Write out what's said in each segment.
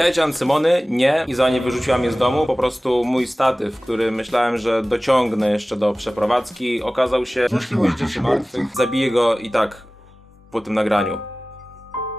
Witajcie Ancymony, nie, Iza nie wyrzuciła mnie z domu, po prostu mój statyw, który myślałem, że dociągnę jeszcze do przeprowadzki, okazał się możliwość rzeczy martwych. Zabiję go i tak po tym nagraniu.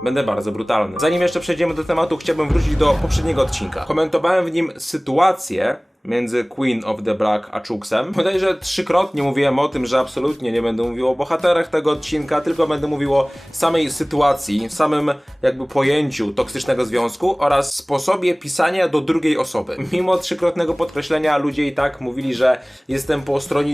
Będę bardzo brutalny. Zanim jeszcze przejdziemy do tematu, chciałbym wrócić do poprzedniego odcinka. Komentowałem w nim sytuację między Queen of the Black a Chucksem. Bodajże trzykrotnie mówiłem o tym, że absolutnie nie będę mówił o bohaterach tego odcinka, tylko będę mówił o samej sytuacji, samym jakby pojęciu toksycznego związku oraz sposobie pisania do drugiej osoby. Mimo trzykrotnego podkreślenia ludzie i tak mówili, że jestem po stronie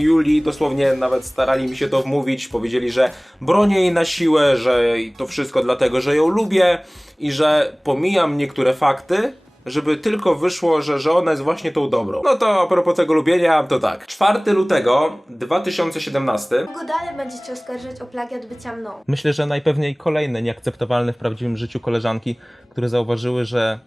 Julii, dosłownie nawet starali mi się to wmówić, powiedzieli, że bronię jej na siłę, że to wszystko dlatego, że ją lubię i że pomijam niektóre fakty, żeby tylko wyszło, że, że ona jest właśnie tą dobrą. No to a propos tego lubienia, to tak. 4 lutego 2017 Długo dalej będziecie oskarżać o plagiat bycia mną. Myślę, że najpewniej kolejne nieakceptowalne w prawdziwym życiu koleżanki, które zauważyły, że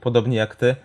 podobnie jak ty,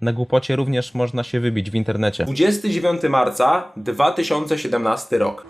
na głupocie również można się wybić w internecie. 29 marca 2017 rok.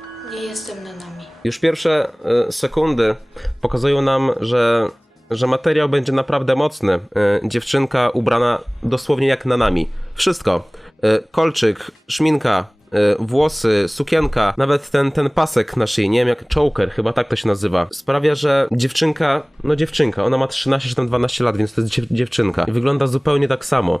Nie jestem na nami. Już pierwsze e, sekundy pokazują nam, że, że materiał będzie naprawdę mocny. E, Dziewczynka ubrana dosłownie jak na nami. Wszystko. E, Kolczyk, szminka, e, włosy, sukienka, nawet ten, ten pasek na szyi, nie wiem jak choker, chyba tak to się nazywa, sprawia, że dziewczynka, no dziewczynka, ona ma 13 czy tam 12 lat, więc to jest dziew dziewczynka. Wygląda zupełnie tak samo.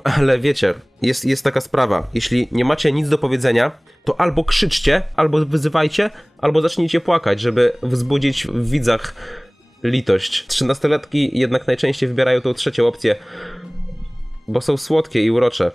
Ale wiecie, jest, jest taka sprawa, jeśli nie macie nic do powiedzenia, to albo krzyczcie, albo wyzywajcie, albo zacznijcie płakać, żeby wzbudzić w widzach litość. Trzynastolatki jednak najczęściej wybierają tą trzecią opcję, bo są słodkie i urocze.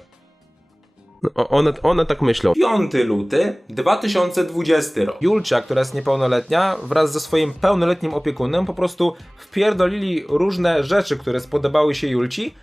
No, one, one tak myślą. 5 luty 2020 rok. Julcia, która jest niepełnoletnia, wraz ze swoim pełnoletnim opiekunem po prostu wpierdolili różne rzeczy, które spodobały się Julci,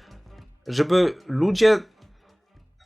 żeby ludzie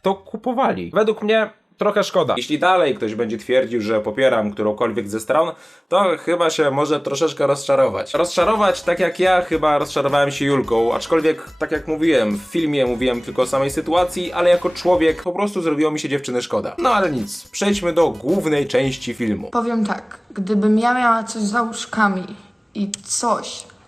to kupowali. Według mnie trochę szkoda. Jeśli dalej ktoś będzie twierdził, że popieram którąkolwiek ze stron, to chyba się może troszeczkę rozczarować. Rozczarować tak jak ja chyba rozczarowałem się Julką, aczkolwiek tak jak mówiłem, w filmie mówiłem tylko o samej sytuacji, ale jako człowiek po prostu zrobiło mi się dziewczyny szkoda. No ale nic, przejdźmy do głównej części filmu. Powiem tak, gdybym ja miała coś za uszkami i coś,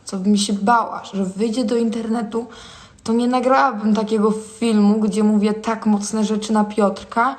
co by mi się bała, że wyjdzie do internetu, to nie nagrałabym takiego filmu, gdzie mówię tak mocne rzeczy na Piotrka,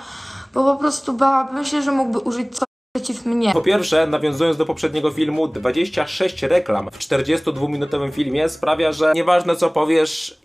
bo po prostu bałabym się, że mógłby użyć coś przeciw mnie. Po pierwsze, nawiązując do poprzedniego filmu, 26 reklam w 42-minutowym filmie sprawia, że nieważne co powiesz,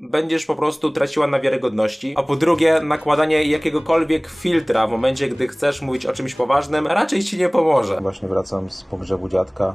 będziesz po prostu traciła na wiarygodności. A po drugie, nakładanie jakiegokolwiek filtra w momencie, gdy chcesz mówić o czymś poważnym, raczej ci nie pomoże. Właśnie wracam z pogrzebu dziadka.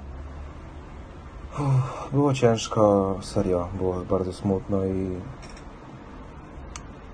Uff, Było ciężko, serio, było bardzo smutno i...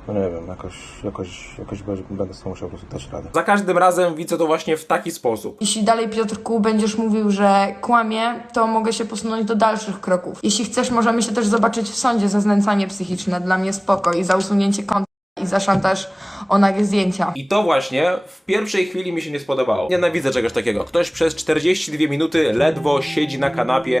No nie wiem, jakoś, jakoś, jakoś będę sobie musiał po prostu dać radę. Za każdym razem widzę to właśnie w taki sposób. Jeśli dalej Piotrku będziesz mówił, że kłamie, to mogę się posunąć do dalszych kroków. Jeśli chcesz, możemy się też zobaczyć w sądzie za znęcanie psychiczne. Dla mnie spoko i za usunięcie konta i za szantaż o nagie zdjęcia. I to właśnie w pierwszej chwili mi się nie spodobało. Nienawidzę czegoś takiego. Ktoś przez 42 minuty ledwo siedzi na kanapie,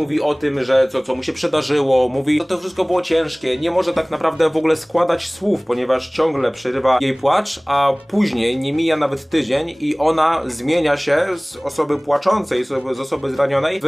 mówi o tym, że co, co mu się przydarzyło, mówi, że to wszystko było ciężkie, nie może tak naprawdę w ogóle składać słów, ponieważ ciągle przerywa jej płacz, a później nie mija nawet tydzień i ona zmienia się z osoby płaczącej, z osoby- z osoby zranionej w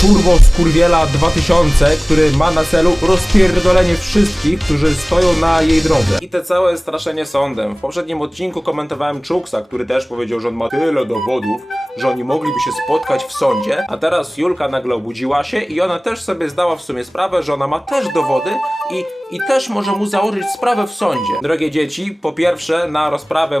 Turbo Skurwiela 2000, który ma na celu rozpierdolenie wszystkich, którzy stoją na jej drodze. I te całe straszenie sądem. W poprzednim odcinku komentowałem Czuksa, który też powiedział, że on ma tyle dowodów, że oni mogliby się spotkać w sądzie, a teraz Julka nagle obudziła się i ona też sobie zdała w sumie sprawę, że ona ma też dowody i, i też może mu założyć sprawę w sądzie. Drogie dzieci, po pierwsze na rozprawę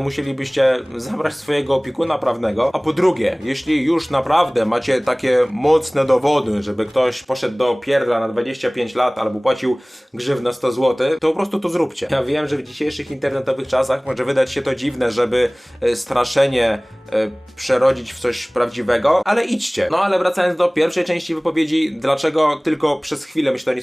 musielibyście zabrać swojego opiekuna prawnego, a po drugie, jeśli już naprawdę macie takie mocne dowody, żeby ktoś poszedł do pierdla na 25 lat albo płacił grzywnę 100 zł, to po prostu to zróbcie. Ja wiem, że w dzisiejszych internetowych czasach może wydać się to dziwne, żeby e, straszenie e, przerodzić w coś prawdziwego, ale idźcie. No ale wracając do pierwszej części wypowiedzi, dlaczego tylko przez chwilę mi się to nie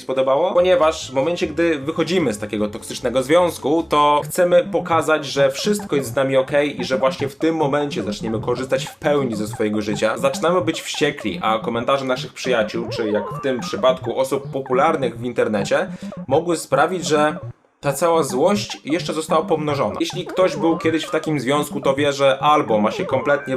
spodobało? Ponieważ w momencie, gdy wychodzimy z takiego toksycznego związku, to chcemy pokazać, że wszystko jest z nami ok i że właśnie w tym momencie zaczniemy korzystać w pełni ze swojego życia. Zaczynamy być wściekli, a komentarze naszych przyjaciół, czy jak w tym przypadku osób popularnych w internecie, mogły sprawić, że ta cała złość jeszcze została pomnożona. Jeśli ktoś był kiedyś w takim związku, to wie, że albo ma się kompletnie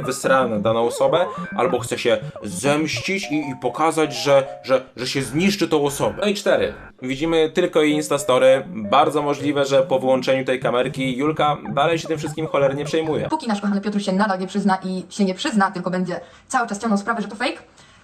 wysrane daną osobę, albo chce się zemścić i, i pokazać, że, że, że się zniszczy tą osobę. No i cztery. Widzimy tylko jej Instastory. Bardzo możliwe, że po wyłączeniu tej kamerki Julka dalej się tym wszystkim cholernie przejmuje. Póki nasz kochany Piotr się nadal nie przyzna i się nie przyzna, tylko będzie cały czas ciągnął sprawę, że to fake,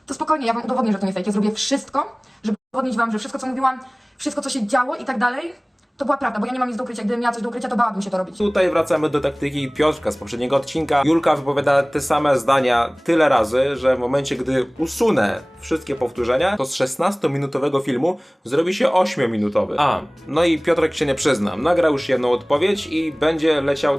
to spokojnie, ja wam udowodnię, że to nie fake. Ja zrobię wszystko, żeby udowodnić wam, że wszystko, co mówiłam, wszystko, co się działo i tak dalej, to była prawda, bo ja nie mam nic do ukrycia. Gdybym miała coś do ukrycia, to bałabym się to robić. Tutaj wracamy do taktyki Piotrka z poprzedniego odcinka. Julka wypowiada te same zdania tyle razy, że w momencie, gdy usunę wszystkie powtórzenia, to z 16-minutowego filmu zrobi się 8-minutowy. A, no i Piotrek się nie przyzna. Nagrał już jedną odpowiedź i będzie leciał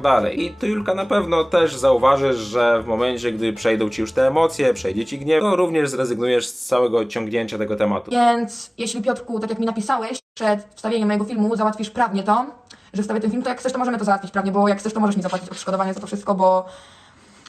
dalej. I tu Julka na pewno też zauważysz, że w momencie, gdy przejdą ci już te emocje, przejdzie ci gniew, to również zrezygnujesz z całego ciągnięcia tego tematu. Więc jeśli Piotrku, tak jak mi napisałeś, przed wstawieniem mojego filmu załatwisz prawnie to, że wstawię ten film, to jak chcesz, to możemy to załatwić prawnie, bo jak chcesz, to możesz mi zapłacić odszkodowanie za to wszystko, bo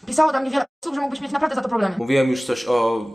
pisało do mnie wiele osób, że mógłbyś mieć naprawdę za to problemy. Mówiłem już coś o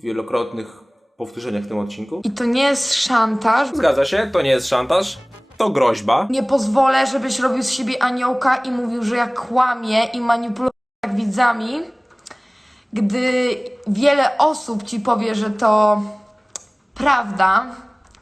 wielokrotnych powtórzeniach w tym odcinku. I to nie jest szantaż. Zgadza się, to nie jest szantaż, to groźba. Nie pozwolę, żebyś robił z siebie aniołka i mówił, że ja kłamię i manipuluję tak widzami, gdy wiele osób ci powie, że to prawda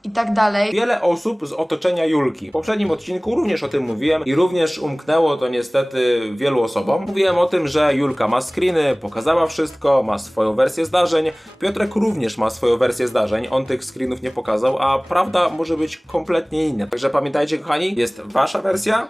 i tak dalej. Wiele osób z otoczenia Julki. W poprzednim odcinku również o tym mówiłem i również umknęło to niestety wielu osobom. Mówiłem o tym, że Julka ma screeny, pokazała wszystko, ma swoją wersję zdarzeń. Piotrek również ma swoją wersję zdarzeń, on tych screenów nie pokazał, a prawda może być kompletnie inna. Także pamiętajcie kochani, jest wasza wersja,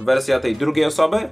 wersja tej drugiej osoby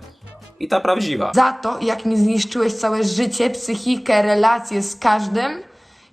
i ta prawdziwa. Za to, jak mi zniszczyłeś całe życie, psychikę, relacje z każdym,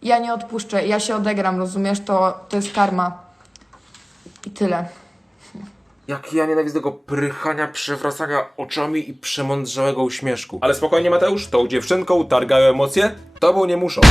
ja nie odpuszczę, ja się odegram, rozumiesz? To, to jest karma. I tyle. Jak ja nienawidzę tego prychania, przewracania oczami i przemądrzałego uśmieszku. Ale spokojnie Mateusz, tą dziewczynką targają emocje, tobą nie muszą.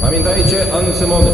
Pamiętajcie Ancymony.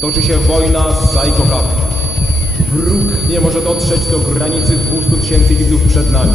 Toczy się wojna z Psycho Cup. Wróg nie może dotrzeć do granicy 200 tysięcy widzów przed nami.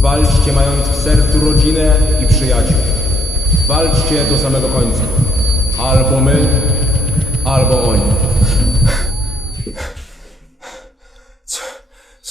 Walczcie mając w sercu rodzinę i przyjaciół. Walczcie do samego końca. Albo my, albo oni.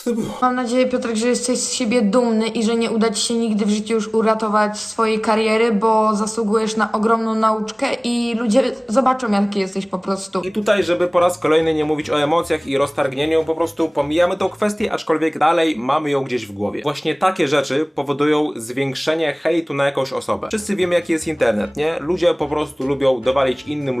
Co to było? Mam nadzieję, Piotrek, że jesteś z siebie dumny i że nie uda ci się nigdy w życiu już uratować swojej kariery, bo zasługujesz na ogromną nauczkę i ludzie zobaczą, jaki jesteś po prostu. I tutaj, żeby po raz kolejny nie mówić o emocjach i roztargnieniu, po prostu pomijamy tą kwestię, aczkolwiek dalej mamy ją gdzieś w głowie. Właśnie takie rzeczy powodują zwiększenie hejtu na jakąś osobę. Wszyscy wiemy, jaki jest internet, nie? Ludzie po prostu lubią dowalić innym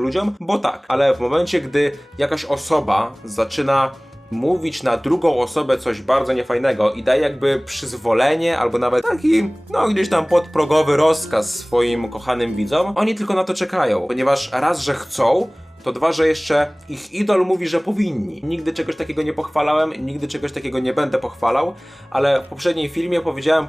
ludziom, bo tak. Ale w momencie, gdy jakaś osoba zaczyna mówić na drugą osobę coś bardzo niefajnego i daje jakby przyzwolenie albo nawet taki, no gdzieś tam podprogowy rozkaz swoim kochanym widzom, oni tylko na to czekają, ponieważ raz, że chcą, to dwa, że jeszcze ich idol mówi, że powinni. Nigdy czegoś takiego nie pochwalałem, nigdy czegoś takiego nie będę pochwalał, ale w poprzednim filmie powiedziałem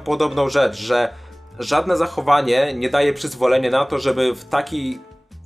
podobną rzecz, że żadne zachowanie nie daje przyzwolenia na to, żeby w taki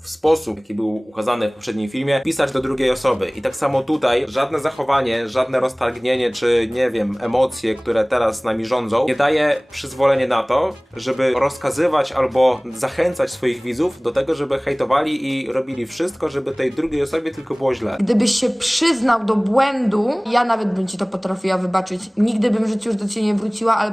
w sposób, jaki był ukazany w poprzednim filmie, pisać do drugiej osoby. I tak samo tutaj żadne zachowanie, żadne roztargnienie, czy nie wiem, emocje, które teraz nami rządzą, nie daje przyzwolenia na to, żeby rozkazywać albo zachęcać swoich widzów do tego, żeby hejtowali i robili wszystko, żeby tej drugiej osobie tylko było źle. Gdybyś się przyznał do błędu, ja nawet bym ci to potrafiła wybaczyć. Nigdy bym w życiu już do ciebie nie wróciła, ale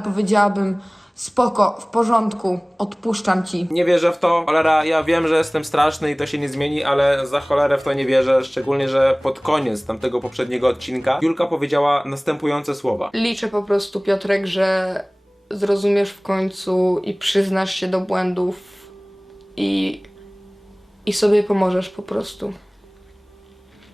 powiedziałabym spoko, w porządku, odpuszczam ci. Nie wierzę w to, cholera, ja wiem, że jestem straszny i to się nie zmieni, ale za cholerę w to nie wierzę, szczególnie, że pod koniec tamtego poprzedniego odcinka Julka powiedziała następujące słowa. Liczę po prostu, Piotrek, że zrozumiesz w końcu i przyznasz się do błędów i, i sobie pomożesz po prostu.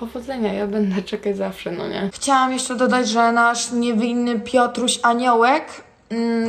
Powodzenia, ja będę czekać zawsze, no nie? Chciałam jeszcze dodać, że nasz niewinny Piotruś Aniołek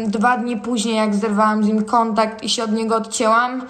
dwa dni później, jak zerwałam z nim kontakt i się od niego odcięłam,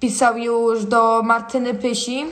pisał już do Martyny Pysi,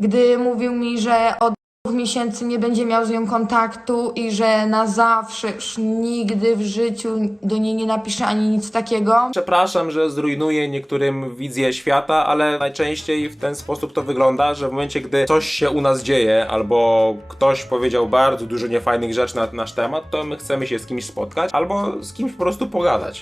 gdy mówił mi, że od miesięcy nie będzie miał z nią kontaktu i że na zawsze już nigdy w życiu do niej nie napisze ani nic takiego. Przepraszam, że zrujnuję niektórym wizję świata, ale najczęściej w ten sposób to wygląda, że w momencie, gdy coś się u nas dzieje, albo ktoś powiedział bardzo dużo niefajnych rzeczy na nasz temat, to my chcemy się z kimś spotkać, albo z kimś po prostu pogadać.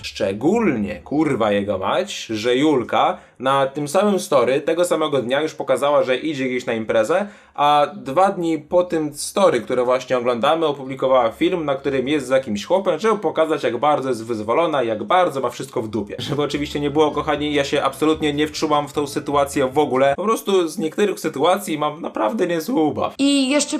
Szczególnie, kurwa jego mać, że Julka na tym samym story tego samego dnia już pokazała, że idzie gdzieś na imprezę, a dwa dni po tym story, które właśnie oglądamy, opublikowała film, na którym jest z jakimś chłopem, żeby pokazać, jak bardzo jest wyzwolona, jak bardzo ma wszystko w dupie. Żeby oczywiście nie było, kochani, ja się absolutnie nie wczułam w tą sytuację w ogóle. Po prostu z niektórych sytuacji mam naprawdę niezły ubaw. I jeszcze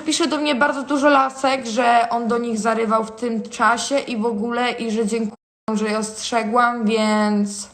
pisze do mnie bardzo dużo lasek, że on do nich zarywał w tym czasie i w ogóle, i że dziękuję, że je ostrzegłam, więc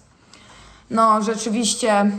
no rzeczywiście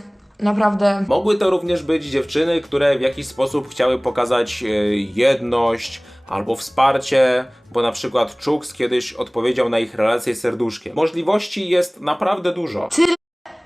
naprawdę Mogły to również być dziewczyny, które w jakiś sposób chciały pokazać e, jedność albo wsparcie, bo na przykład Czuks kiedyś odpowiedział na ich relację serduszkiem. Możliwości jest naprawdę dużo.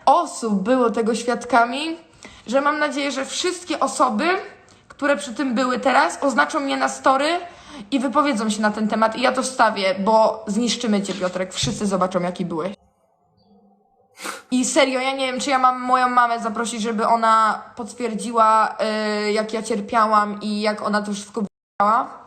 osób było tego świadkami, że mam nadzieję, że wszystkie osoby, które przy tym były teraz, oznaczą mnie na story i wypowiedzą się na ten temat i ja to wstawię, bo zniszczymy cię, Piotrek. Wszyscy zobaczą, jaki byłeś. I serio, ja nie wiem, czy ja mam moją mamę zaprosić, żeby ona potwierdziła, y, jak ja cierpiałam i jak ona to wszystko widziała,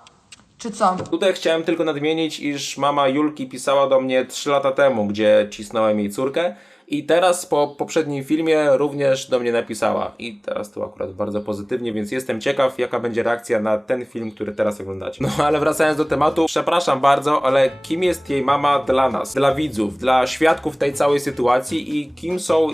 czy co? Tutaj chciałem tylko nadmienić, iż mama Julki pisała do mnie 3 lata temu, gdzie cisnąłem jej córkę. I teraz po poprzednim filmie również do mnie napisała. I teraz to akurat bardzo pozytywnie, więc jestem ciekaw, jaka będzie reakcja na ten film, który teraz oglądacie. No ale wracając do tematu, przepraszam bardzo, ale kim jest jej mama dla nas, dla widzów, dla świadków tej całej sytuacji i kim są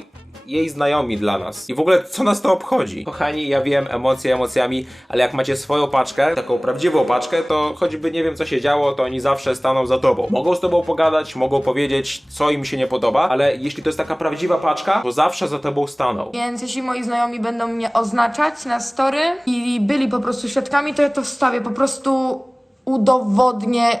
jej znajomi dla nas. I w ogóle co nas to obchodzi? Kochani, ja wiem, emocje emocjami, ale jak macie swoją paczkę, taką prawdziwą paczkę, to choćby nie wiem co się działo, to oni zawsze staną za tobą. Mogą z tobą pogadać, mogą powiedzieć co im się nie podoba, ale jeśli to jest taka prawdziwa paczka, to zawsze za tobą staną. Więc jeśli moi znajomi będą mnie oznaczać na story i byli po prostu świadkami, to ja to wstawię. Po prostu udowodnię,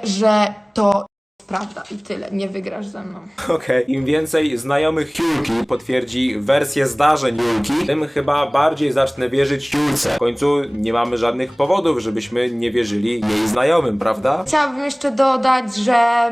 że to prawda i tyle. Nie wygrasz ze mną. Okej. Im więcej znajomych Julki potwierdzi wersję zdarzeń Julki, tym chyba bardziej zacznę wierzyć Julce. W końcu nie mamy żadnych powodów, żebyśmy nie wierzyli jej znajomym, prawda? Chciałabym jeszcze dodać, że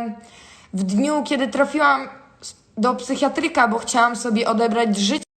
w dniu, kiedy trafiłam do psychiatryka, bo chciałam sobie odebrać życie,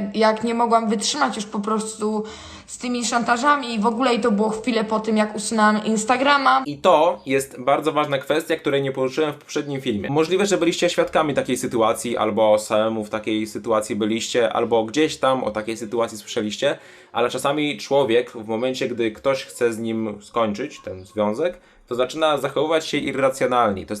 jak nie mogłam wytrzymać już po prostu z tymi szantażami i w ogóle i to było chwilę po tym, jak usunęłam Instagrama. I to jest bardzo ważna kwestia, której nie poruszyłem w poprzednim filmie. Możliwe, że byliście świadkami takiej sytuacji, albo samemu w takiej sytuacji byliście, albo gdzieś tam o takiej sytuacji słyszeliście, ale czasami człowiek w momencie, gdy ktoś chce z nim skończyć ten związek, to zaczyna zachowywać się irracjonalnie. To jest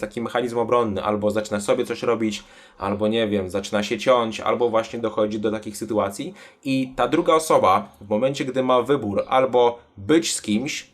taki mechanizm obronny, albo zaczyna sobie coś robić, albo nie wiem, zaczyna się ciąć, albo właśnie dochodzi do takich sytuacji. I ta druga osoba, w momencie, gdy ma wybór albo być z kimś,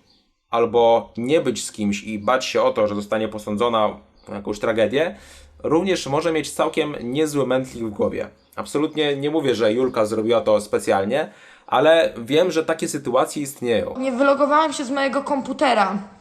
albo nie być z kimś i bać się o to, że zostanie posądzona jakąś tragedię, również może mieć całkiem niezły mętlik w głowie. Absolutnie nie mówię, że Julka zrobiła to specjalnie, ale wiem, że takie sytuacje istnieją. Nie wylogowałam się z mojego komputera.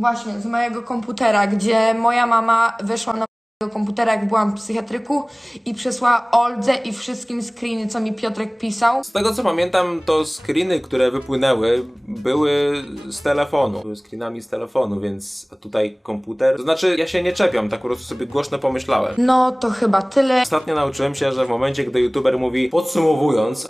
Właśnie, z mojego komputera, gdzie moja mama weszła na komputera, jak byłam w psychiatryku i przesłała Oldze i wszystkim screeny, co mi Piotrek pisał. Z tego co pamiętam, to screeny, które wypłynęły, były z telefonu. Były screenami z telefonu, więc tutaj komputer. To znaczy, ja się nie czepiam, tak po prostu sobie głośno pomyślałem. No to chyba tyle. Ostatnio nauczyłem się, że w momencie, gdy youtuber mówi podsumowując,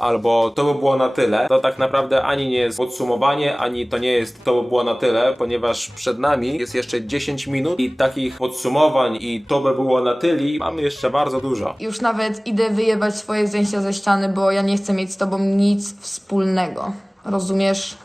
albo to by było na tyle, to tak naprawdę ani nie jest podsumowanie, ani to nie jest to by było na tyle, ponieważ przed nami jest jeszcze 10 minut i takich podsumowań i to by było na tyli mamy jeszcze bardzo dużo. Już nawet idę wyjebać swoje zdjęcia ze ściany, bo ja nie chcę mieć z tobą nic wspólnego. Rozumiesz?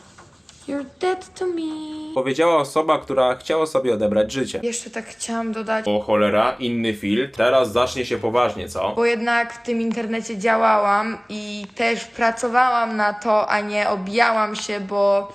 You're dead to me. Powiedziała osoba, która chciała sobie odebrać życie. Jeszcze tak chciałam dodać, O cholera, inny filtr. Teraz zacznie się poważnie, co? bo jednak w tym internecie działałam i też pracowałam na to, a nie obijałam się, bo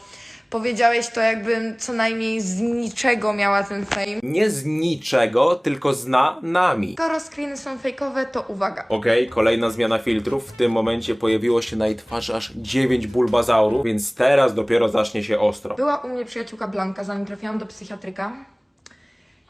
powiedziałeś to jakbym co najmniej z niczego miała ten fame. Nie z niczego, tylko zna nami. Skoro screeny są fejkowe, to uwaga. Okej, kolejna zmiana filtrów. W tym momencie pojawiło się na jej twarzy aż 9 bulbazaurów, więc teraz dopiero zacznie się ostro. Była u mnie przyjaciółka Blanka, zanim trafiłam do psychiatryka.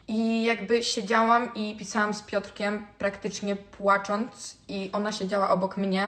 I jakby siedziałam i pisałam z Piotrkiem, praktycznie płacząc, i ona siedziała obok mnie.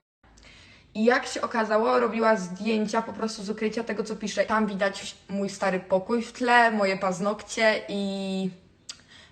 I jak się okazało, robiła zdjęcia po prostu z ukrycia tego, co pisze. Tam widać mój stary pokój w tle, moje paznokcie i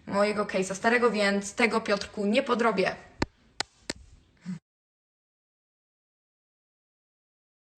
mojego case'a starego, więc tego Piotrku nie podrobię.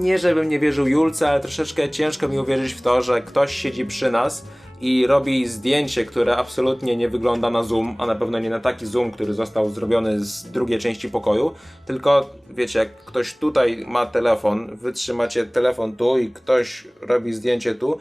Nie, żebym nie wierzył Julce, ale troszeczkę ciężko mi uwierzyć w to, że ktoś siedzi przy nas i robi zdjęcie, które absolutnie nie wygląda na zoom, a na pewno nie na taki zoom, który został zrobiony z drugiej części pokoju, tylko wiecie, jak ktoś tutaj ma telefon, wy trzymacie telefon tu i ktoś robi zdjęcie tu,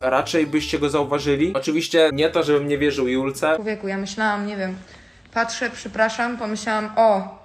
raczej byście go zauważyli. Oczywiście nie to, żebym nie wierzył Julce, Człowieku, ja myślałam, nie wiem, patrzę, przepraszam, pomyślałam, o,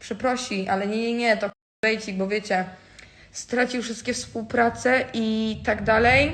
przeprosi, ale nie, nie, nie, to bejcik, bo wiecie, stracił wszystkie współprace i tak dalej.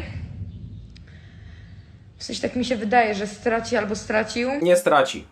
W sensie tak mi się wydaje, że straci albo stracił. nie straci.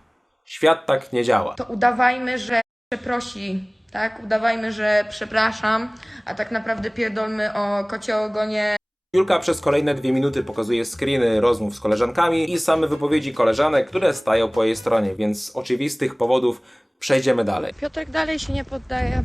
Świat tak nie działa. To udawajmy, że przeprosi, tak? Udawajmy, że przepraszam, a tak naprawdę pierdolmy o kocie ogonie Julka przez kolejne dwie minuty pokazuje screeny rozmów z koleżankami i same wypowiedzi koleżanek, które stają po jej stronie, więc z oczywistych powodów przejdziemy dalej. Piotrek dalej się nie poddaje.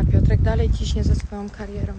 A Piotrek dalej ciśnie ze swoją karierą.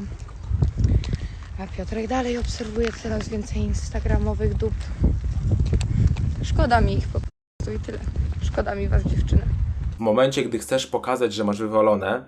A Piotrek dalej obserwuje coraz więcej instagramowych dup. Szkoda mi ich po prostu i tyle. Szkoda mi was dziewczyny. W momencie, gdy chcesz pokazać, że masz wywalone,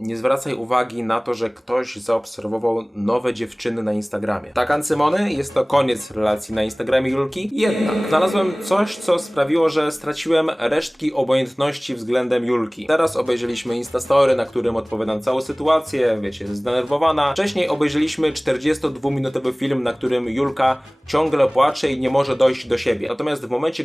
nie zwracaj uwagi na to, że ktoś zaobserwował nowe dziewczyny na Instagramie. Tak, Ancymony, jest to koniec relacji na Instagramie Julki. Jednak znalazłem coś, co sprawiło, że straciłem resztki obojętności względem Julki. Teraz obejrzeliśmy Instastory, na którym odpowiadam całą sytuację, wiecie, jest zdenerwowana. Wcześniej obejrzeliśmy 42-minutowy film, na którym Julka ciągle płacze i nie może dojść do siebie. Natomiast w momencie,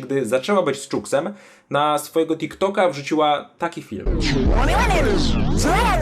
gdy zaczęła być z Czuksem, na swojego TikToka wrzuciła taki film.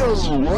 チャンネル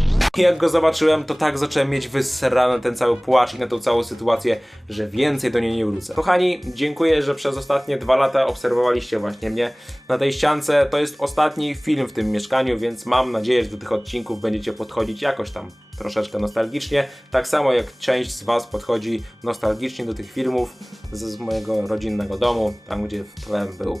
Jak go zobaczyłem, to tak zacząłem mieć wysrane ten cały płacz i na tą całą sytuację, że więcej do niej nie wrócę. Kochani, dziękuję, że przez ostatnie dwa lata obserwowaliście właśnie mnie na tej ściance. To jest ostatni film w tym mieszkaniu, więc mam nadzieję, że do tych odcinków będziecie podchodzić jakoś tam troszeczkę nostalgicznie. Tak samo jak część z Was podchodzi nostalgicznie do tych filmów z, z mojego rodzinnego domu, tam gdzie w tle był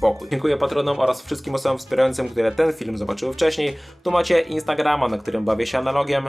pokój. Dziękuję patronom oraz wszystkim osobom wspierającym, które ten film zobaczyły wcześniej. Tu macie Instagrama, na którym bawię się analogiem,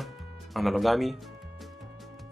analogami.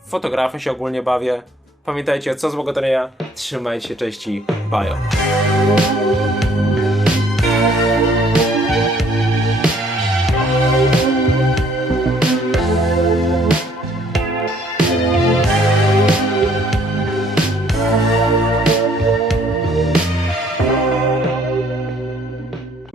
Fotografem się ogólnie bawię. Pamiętajcie, co złego to. Trzymajcie cześć i bajo.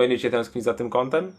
Będziecie tęsknić za tym kątem?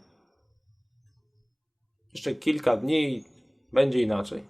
Jeszcze kilka dni i będzie inaczej.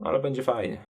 Ale będzie fajnie.